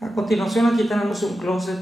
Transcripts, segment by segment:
A continuación aquí tenemos un closet,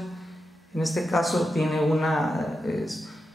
en este caso tiene una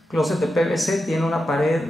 closet de PVC, tiene una pared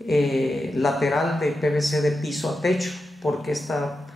eh, lateral de PVC de piso a techo, porque esta,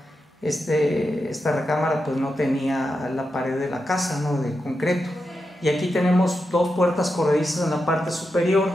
este, esta recámara pues no tenía la pared de la casa, ¿no? de concreto. Y aquí tenemos dos puertas corredizas en la parte superior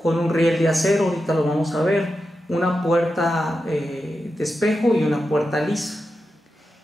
con un riel de acero, ahorita lo vamos a ver, una puerta eh, de espejo y una puerta lisa.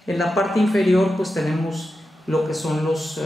En la parte inferior pues tenemos lo que son los, eh,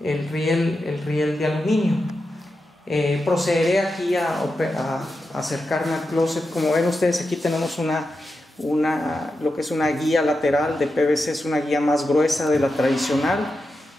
el, riel, el riel de aluminio. Eh, procederé aquí a, a, acercarme al closet. Como ven ustedes, aquí tenemos una, una, lo que es una guía lateral de PVC, es una guía más gruesa de la tradicional.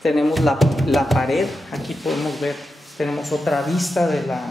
Tenemos la, la pared, aquí podemos ver, tenemos otra vista de, la,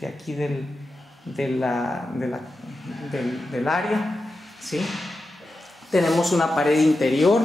de aquí del, del, del, área. ¿sí? Tenemos una pared interior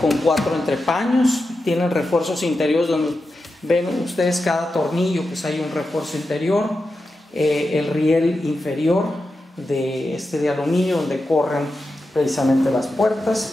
con cuatro entrepaños, tienen refuerzos interiores donde Ven ustedes cada tornillo, pues hay un refuerzo interior, eh, el riel inferior de este de aluminio donde corren precisamente las puertas.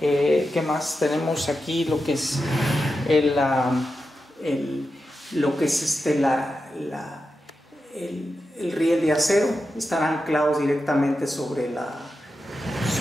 Eh, ¿Qué más tenemos aquí? Lo que es el, lo que es este la el, el, riel de acero están anclados directamente sobre la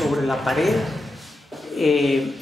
sobre la pared eh,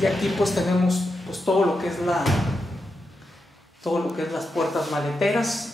y aquí pues tenemos pues todo lo que es la todo lo que es las puertas maleteras,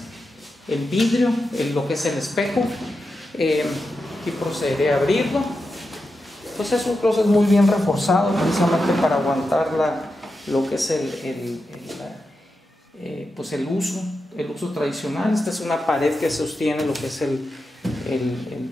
el vidrio, lo que es el espejo. Eh, aquí procederé a abrirlo. Pues es un closet muy bien reforzado precisamente para aguantar lo que es el, el, eh, pues el uso, el uso tradicional. Esta es una pared que sostiene lo que es el,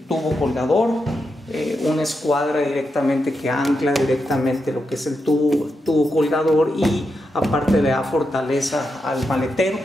tubo colgador, eh, una escuadra directamente que ancla directamente lo que es el tubo, tubo colgador y aparte le da fortaleza al maletero.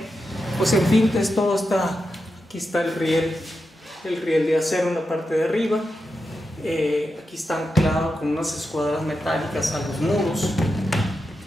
Pues en fin, es todo está, aquí está el riel, el riel de acero en la parte de arriba, eh, aquí está anclado con unas escuadras metálicas a los muros.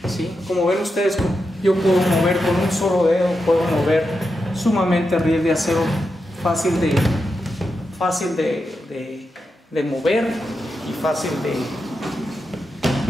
¿sí? Como ven ustedes, yo puedo mover con un solo dedo, puedo mover sumamente el riel de acero fácil de, fácil de, de, mover y fácil de...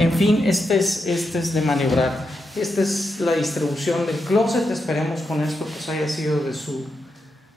En fin, este es, este es de maniobrar. Esta es la distribución del closet. Esperemos con esto pues haya sido de su,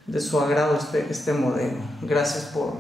de su agrado este, este modelo. Gracias por,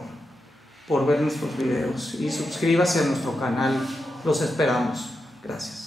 por ver nuestros videos y suscríbase a nuestro canal. Los esperamos. Gracias.